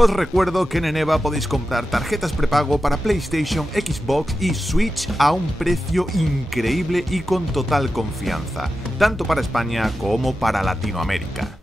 Os recuerdo que en Eneva podéis comprar tarjetas prepago para PlayStation, Xbox y Switch a un precio increíble y con total confianza, tanto para España como para Latinoamérica.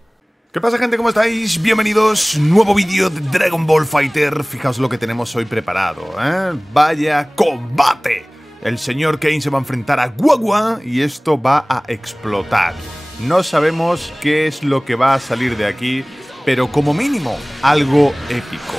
¿Qué pasa gente? ¿Cómo estáis? Bienvenidos, nuevo vídeo de Dragon Ball Fighter. Fijaos lo que tenemos hoy preparado, ¿eh? Vaya combate. El señor Kane se va a enfrentar a Guagua y esto va a explotar. No sabemos qué es lo que va a salir de aquí, pero como mínimo, algo épico.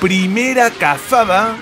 Primera cazada,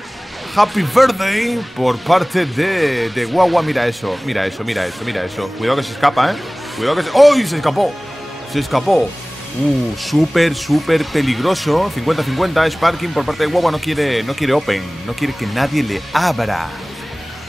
Happy Birthday, por parte de, de Guagua. Mira eso, mira eso, mira eso, mira eso. Cuidado que se escapa, ¿eh? Cuidado que se... ¡Uy! Se escapó. Se escapó. Uh, súper, súper peligroso. 50-50. Sparking por parte de Guagua no quiere, no quiere open. No quiere que nadie le abra.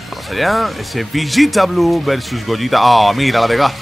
Vamos allá. Ese Vegeta Blue versus Gogeta. Ah, mira la de Gas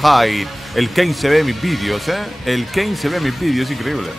El Kane se ve mis vídeos, ¿eh? El Kane se ve mis vídeos, increíble.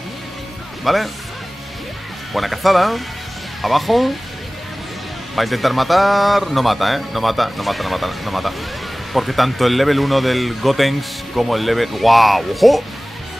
¿Vale? Buena cazada. Abajo. Va a intentar matar. No mata, ¿eh? No mata, no mata, no mata, no mata. Porque tanto el level 1 del Gotenks como el level... ¡Wow! ¡Ojo!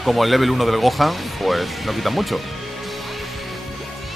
Como el level 1 del Gohan, pues no quitan mucho.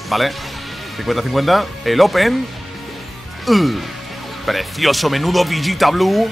Vale. 50-50. El Open. Precioso, menudo Vegeta Blue.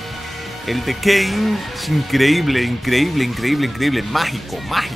El de Kane es increíble, increíble, increíble, increíble. Mágico, mágico.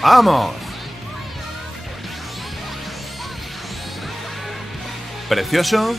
¡Vamos! Precioso.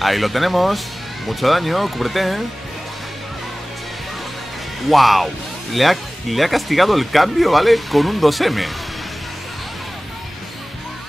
Ahí lo tenemos. Mucho daño, cúbrete. ¡Wow! Le ha, le ha castigado el cambio, ¿vale? Con un 2M.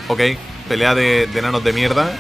Ok, pelea de, de enanos de mierda.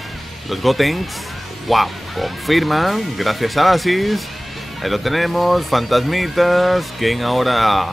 Los Gotenks. ¡Wow! Confirman. Gracias a Asis. Ahí lo tenemos. Fantasmitas. Kane ahora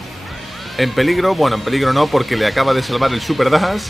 en peligro. Bueno, en peligro no, porque le acaba de salvar el Super Dash.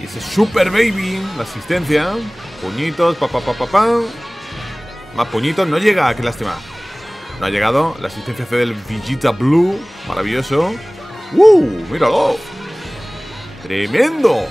Y ese Super Baby. La asistencia. Puñitos. Pa, pa, pa, pa, pa. Más puñitos. No llega. Qué lástima. No ha llegado. La asistencia hace del Vegeta Blue. Maravilloso. ¡Uh! ¡Míralo! ¡Tremendo!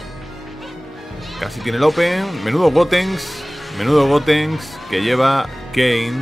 Casi tiene el Open. Menudo Gotenks. Menudo Gotenks que lleva Kane.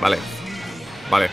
Vale. Vale.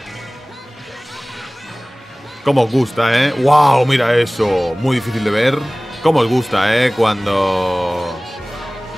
Cómo os gusta, ¿eh? ¡Wow! Mira eso. Muy difícil de ver. Cómo os gusta, ¿eh? Cuando...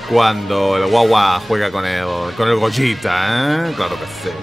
Cuando el guagua juega con el, con el Gogeta, ¿eh? Claro que sí.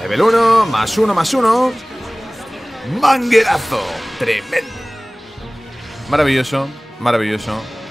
Level 1, más 1, más 1. Manguerazo. Tremendo. Maravilloso. Maravilloso.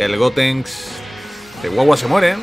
El Gotenks de Guagua se muere.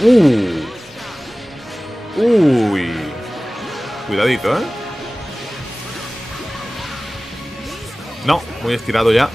Uh. Uy. Cuidadito, ¿eh? No, muy estirado ya.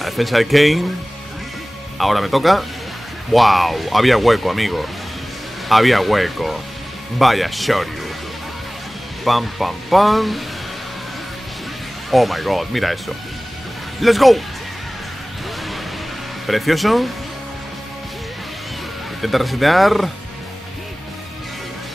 La defensa de Kane. Ahora me toca. ¡Wow! Había hueco, amigo. Había hueco. Vaya Shoryu. Pam, pam, pam. Oh my god, mira eso. ¡Let's go! Precioso. Intenta resetear.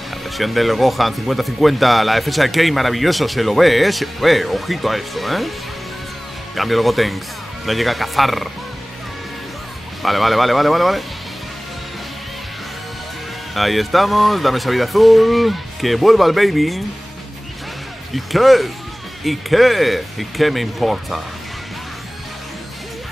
La presión del Gohan 50-50. La defensa de Kane, maravilloso. Se lo ve, ¿eh? Se lo ve. Ojito a esto, ¿eh? Cambio el Gotenks. No llega a cazar. Vale, vale, vale, vale, vale, vale. Ahí estamos. Dame esa vida azul. Que vuelva el baby. ¿Y qué? ¿Y qué? ¿Y qué me importa?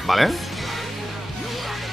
¿Vale?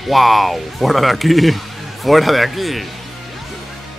¡Wow! ¡Fuera de aquí! ¡Fuera de aquí!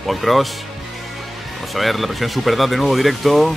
Ball cross. Vamos a ver la presión super de nuevo directo.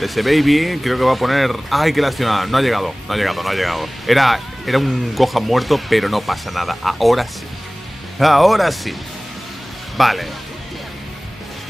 De ese baby. Creo que va a poner. ¡Ay, qué lástima! No ha llegado, no ha llegado, no ha llegado. Era, era un Gohan muerto, pero no pasa nada. Ahora sí. Ahora sí. Vale.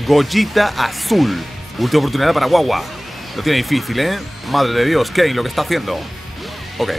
Gogita azul. Última oportunidad para Guagua. Lo tiene difícil, ¿eh? Madre de Dios, Kane, lo que está haciendo. Ok.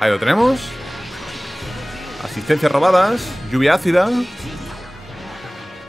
Ahí lo tenemos. Asistencias robadas. Lluvia ácida.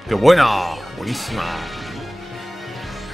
¡Qué buena! Buenísima.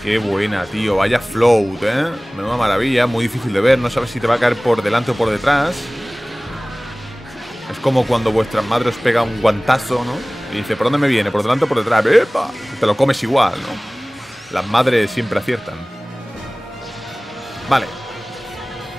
Qué buena, tío. Vaya float, ¿eh? Menuda maravilla. Muy difícil de ver. No sabes si te va a caer por delante o por detrás. Es como cuando vuestra madre os pega un guantazo, ¿no? Y dice, ¿por dónde me viene? ¿Por delante o por detrás? ¡Epa! Te lo comes igual, ¿no? Las madres siempre aciertan. Vale.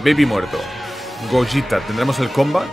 Baby muerto. Gogita. ¿Tendremos el comeback?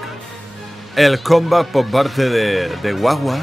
El comeback por parte de, de Guagua.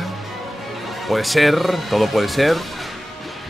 Puede ser. Todo puede ser.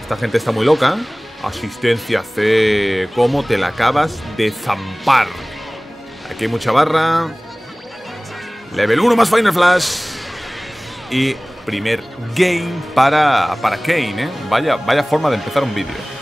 esta gente está muy loca. Asistencia C. ¿Cómo te la acabas de zampar? Aquí hay mucha barra. Level 1 más Final Flash. Y primer game para, para Kane, ¿eh? Vaya, vaya forma de empezar un vídeo.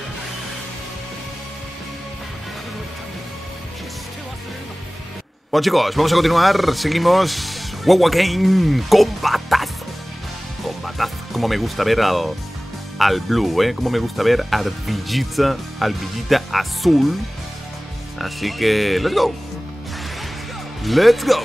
Bueno chicos, vamos a continuar. Seguimos. Wawa Kane. Combatazo. Combatazo. Como me gusta ver al, al blue, ¿eh? Como me gusta ver al Villita, azul. Así que, let's go. Let's go.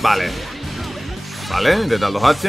Vale. Vale, intentar los H.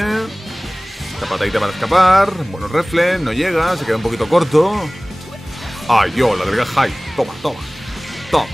Esta patadita para escapar. Bueno, reflex, no llega, se queda un poquito corto. Ay, yo, la verga high. Toma, toma. Toma.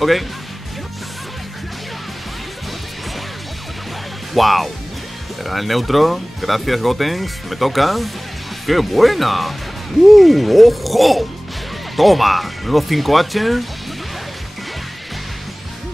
Ok. Wow. Le da el neutro. Gracias, Gotenks. Me toca. ¡Qué buena! ¡Uh! ¡Ojo! Toma. Nuevo 5H.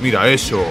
Mira eso.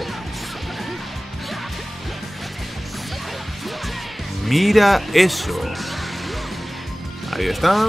Mira eso. Ahí está.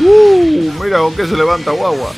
¡Uh! Mira con qué se levanta, guagua.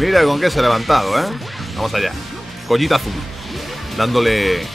Mira con qué se ha levantado, ¿eh? Vamos allá. Collita azul. Dándole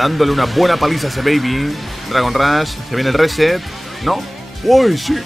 Dándole una buena paliza a ese baby. Dragon Rush. Se viene el reset. ¿No? ¡Uy, sí!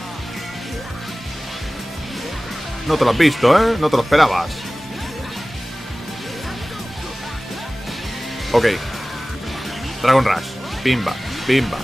No te lo has visto, ¿eh? No te lo esperabas. Ok. Dragon Rush. Pimba. Pimba.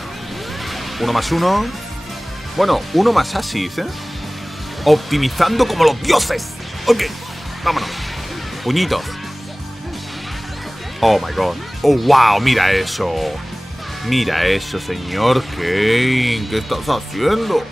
Uno más uno. Bueno, uno más Asis, ¿eh? Optimizando como los dioses. Ok. Vámonos. Puñitos. Oh my god. Oh wow, mira eso. Mira eso, señor Kane. ¿Qué estás haciendo?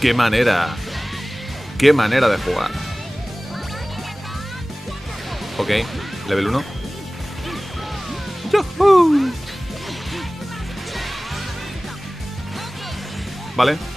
Qué manera. Qué manera de jugar. Ok, level 1. Vale.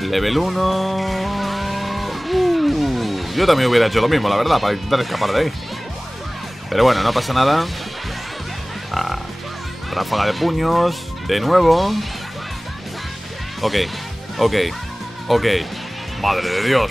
Level 1. Uh, yo también hubiera hecho lo mismo, la verdad, para intentar escapar de ahí. Pero bueno, no pasa nada. Ah, ráfaga de puños. De nuevo. Ok, ok, ok. Madre de Dios.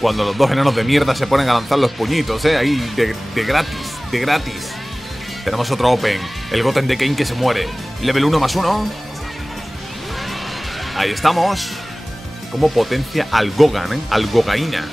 Cuando los dos enanos de mierda se ponen a lanzar los puñitos, ¿eh? Ahí, de, gratis, de gratis. Tenemos otro Open. El Goten de Kane que se muere. Level 1 más 1. Ahí estamos. Como potencia al Gogan, ¿eh? Al Gogaina.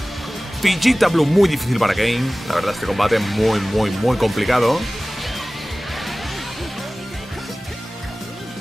Fichita Blue muy difícil para Kane. La verdad, este combate muy, muy, muy complicado.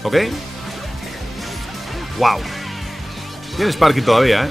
¿Ok? ¡Wow! Tiene Sparking todavía, ¿eh?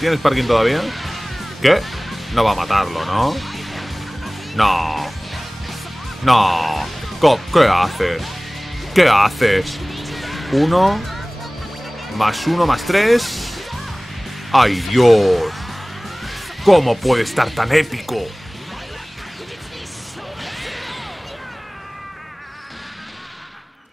Tiene Sparking todavía. ¿Qué? No va a matarlo, ¿no? No. No. ¿Qué haces? ¿Qué haces? Uno. Más uno, más tres. ¡Ay, Dios! ¿Cómo puede estar tan épico?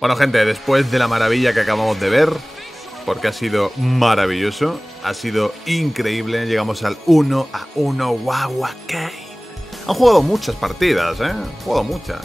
Bueno, gente, después de la maravilla que acabamos de ver, porque ha sido maravilloso, ha sido increíble, llegamos al 1 a 1 Wawa Han jugado muchas partidas, ¿eh? Jugado muchas.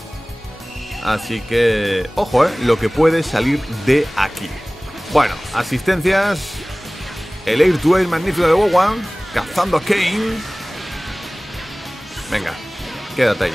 Así que, ojo, ¿eh? Lo que puede salir de aquí. Bueno, asistencias. El Air to Air magnífico de Wawa, cazando a Kane. Venga, quédate ahí.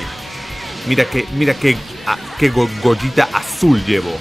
Mira que, mira que, ah, que gollita azul llevo.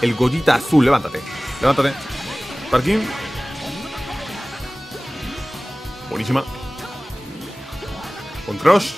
El gollita azul, levántate. Levántate. Parking. Buenísima. Con cross.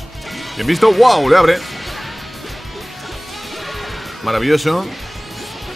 Bien visto. ¡Wow! Le abre. Maravilloso.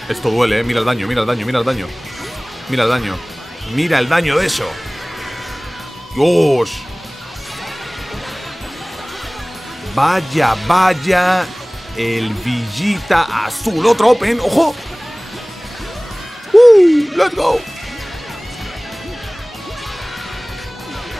Esto duele, ¿eh? Mira el daño, mira el daño, mira el daño. Mira el daño. Mira el daño de eso. Dios. Vaya, vaya. El Villita azul. Otro open. ¡Ojo! ¡Uh! ¡Let's go!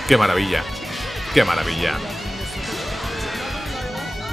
¡Qué maravilla! ¡Qué maravilla!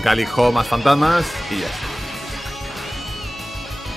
Calijo más fantasmas y ya está.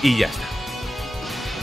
Y ya está.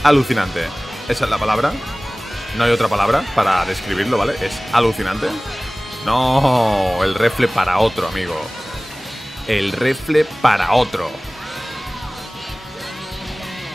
Alucinante. Esa es la palabra. No hay otra palabra para describirlo, ¿vale? Es alucinante. No, el refle para otro, amigo. El refle para otro.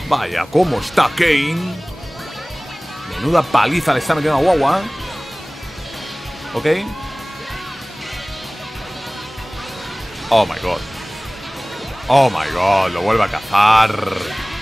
Vaya, ¿cómo está Kane? Menuda paliza le está metiendo a Guagua. ¿Ok? Oh my god. Oh my god, lo vuelve a cazar.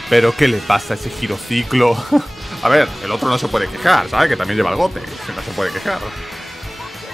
Pero ¿qué le pasa a ese girociclo? a ver, el otro no se puede quejar, ¿sabes? Que también lleva el gote. No se puede quejar.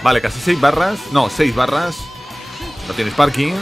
Vale, casi 6 barras. No, 6 barras. No tienes parking.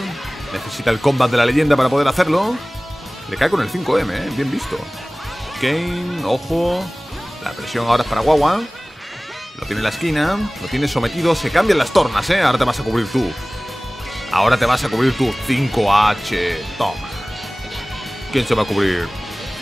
Necesita el combat de la leyenda para poder hacerlo. Le cae con el 5M, ¿eh? Bien visto. Kane, ojo. La presión ahora es para Guagua. Lo tiene en la esquina. Lo tiene sometido. Se cambian las tornas, ¿eh? Ahora te vas a cubrir tú. Ahora te vas a cubrir tú 5H. Toma. ¿Quién se va a cubrir?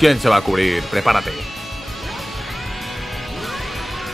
¿Quién se va a cubrir? Prepárate.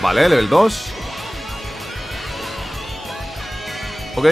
Vale, level 2. Ok.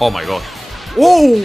Oh my god. ¡Oh!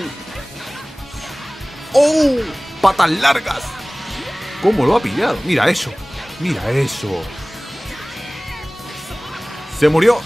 ¡Oh! ¡Patas largas! ¿Cómo lo ha pillado? Mira eso. Mira eso. Se murió.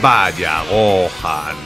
Vaya Gohan.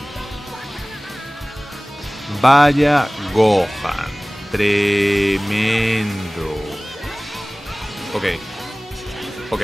Vaya Gohan. Tremendo. Ok. Ok.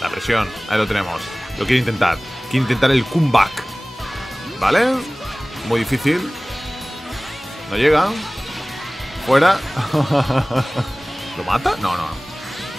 La presión. Ahí lo tenemos. Lo quiere intentar. Quiere intentar el comeback. ¿Vale? Muy difícil. No llega. Fuera. ¿Lo mata? No, no.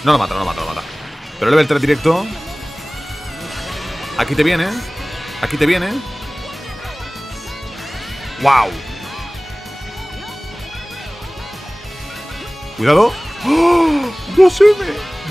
No lo mata, no lo mata, lo mata. Pero level 3 directo. Aquí te viene. Aquí te viene. ¡Wow! Cuidado. ¡Oh! ¡2M!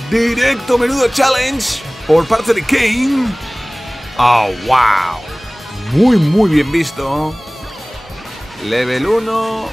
Directo, menudo challenge por parte de Kane. ¡Oh, wow! Muy, muy bien visto. Level 1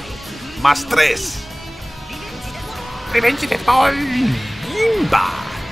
más 3. Revenge de Paul.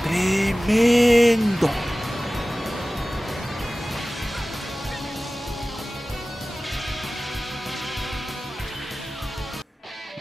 Tremendo.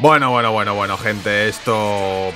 Bueno, bueno, bueno, bueno, gente, esto...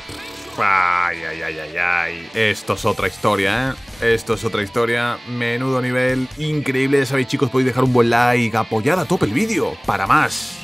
Ay, ay, ay, ay, ay. Esto es otra historia, ¿eh? Esto es otra historia. Menudo nivel. Increíble. Ya sabéis, chicos, podéis dejar un buen like. Apoyar a tope el vídeo. Para más.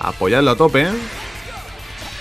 Apoyadlo a tope.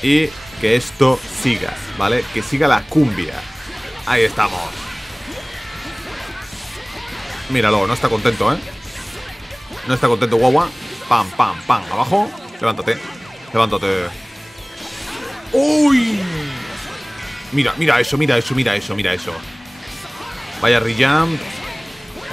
Y que esto siga, ¿vale? Que siga la cumbia. Ahí estamos. Míralo, no está contento, ¿eh? No está contento, guagua. Pam, pam, pam. Abajo. Levántate. Levántate. ¡Uy! Mira, mira eso, mira eso, mira eso, mira eso. Vaya Rijam.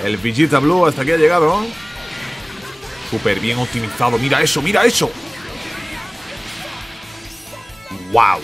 El Vegeta Blue hasta aquí ha llegado. Súper bien optimizado. Mira eso, mira eso. ¡Wow!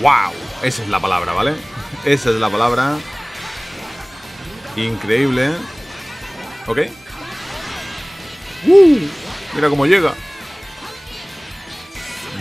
¡Wow! Esa es la palabra, ¿vale? Esa es la palabra. Increíble. ¿Ok? ¡Uh! Mira cómo llega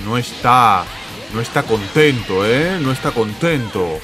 no está... No está contento, ¿eh? No está contento.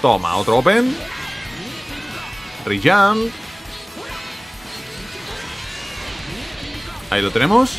Toma, otro Open. Rijam. Ahí lo tenemos.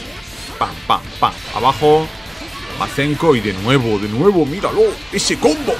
Pam, pam, pam. Abajo. Mazenko y de nuevo, de nuevo, míralo. Ese combo.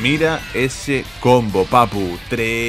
Mira ese combo, papu. Tremendo.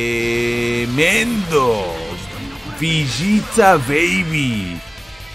Villita Baby.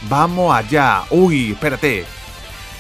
Vamos allá. Uy, espérate.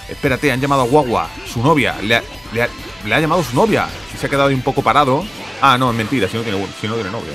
Espérate, han llamado a Guagua, su novia. Le ha, llamado su novia. Se ha quedado ahí un poco parado. Ah, no, es mentira, si no tiene, si no tiene novia.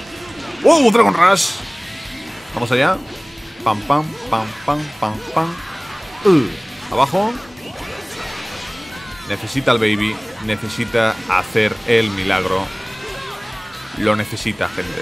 ¡Oh, Dragon Rush! Vamos allá. Pam, pam, pam, pam, pam, pam. Uh, abajo. Necesita el baby. Necesita hacer el milagro. Lo necesita, gente.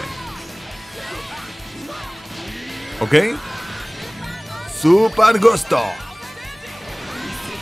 ¿Ok? Super Gusto.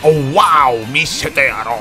Oh, wow, mi setero.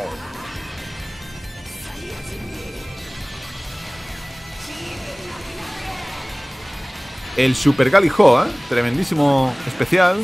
El Super Galijo, ¿eh? Tremendísimo especial.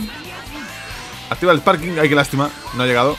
Activa el parking. Ay, qué lástima. No ha llegado.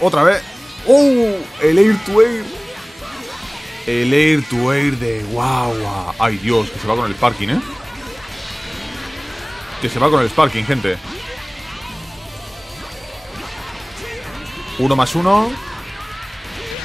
Otra vez. ¡Oh! El Air to Air. El Air to Air de Guagua. Ay, Dios, que se va con el Sparking, ¿eh? Que se va con el Sparking, gente. Uno más uno.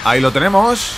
Ahí lo tenemos.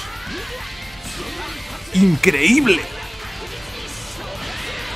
Increíble.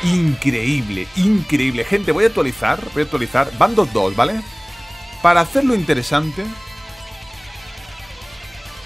Increíble, increíble. Gente, voy a actualizar, voy a actualizar. Van dos, dos, ¿vale? Para hacerlo interesante.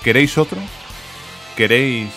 ¿Queréis otro? ¿Queréis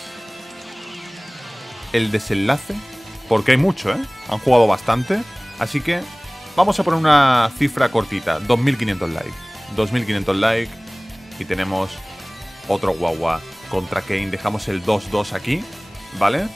el desenlace? Porque hay mucho, ¿eh? Han jugado bastante. Así que vamos a poner una cifra cortita. 2500 likes. 2500 likes. Y tenemos otro guagua contra Kane. Dejamos el 2-2 aquí, ¿vale?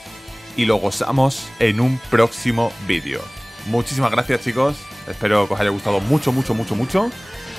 Y lo gozamos en un próximo vídeo. Muchísimas gracias chicos. Espero que os haya gustado mucho, mucho, mucho, mucho.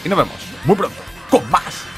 Y nos vemos muy pronto con más.